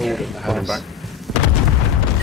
all in the Coming house. back.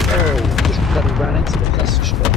Oh, just bloody ran into the cluster strike.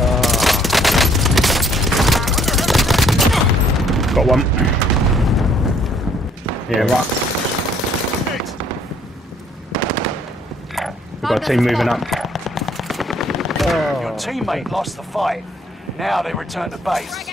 Ah, Got one. Yeah, right. We've got a team moving up. Your teammate lost the fight. Now they return to base.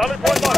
Rally point local.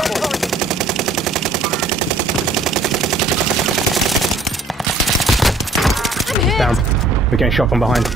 Down. We're getting shot from behind.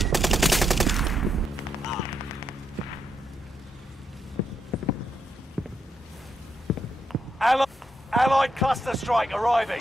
Allied, Allied cluster strike arriving.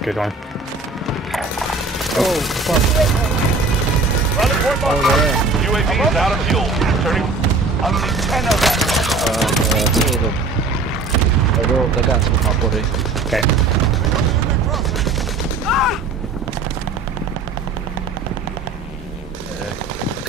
Good one. oh, fuck. Rally point local. UAV is out of fuel. Turning. Only ten of them. Uh, uh, two of them. They're, all, they're down to my body. Okay.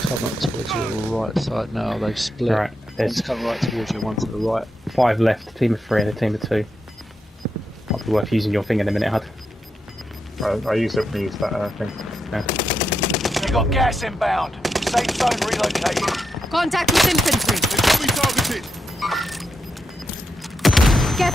Come up towards your right side now. They've split. Alright, One's there's come right towards you, one to the right. five left. Team of three and a team of two. Might be worth using your thing in a minute, Hud. I, I use it when I use that uh, thing. Yeah. You got gas inbound. Safe zone relocated. Contact with infantry.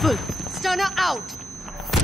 Careful. Stunner out.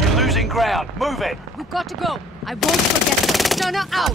You're losing ground. Move it. We've got to go. I won't forget you. Stunner out.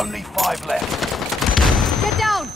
Only five left. Get down.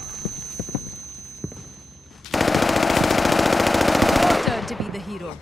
Your turn to be the hero.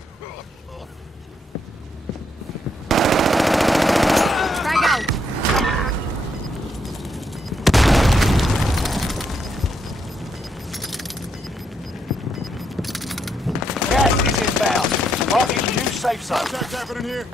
Safe zone. Contact happening here.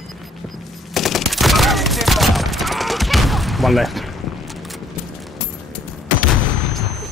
Gas is inbound. One left.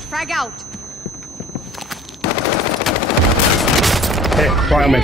Frag out. Hit. Right on me.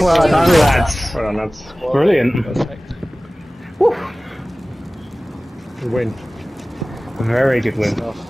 Well done, lads. Well done, lads. Brilliant. Perfect. Woo. We win. Very good win. Stuff.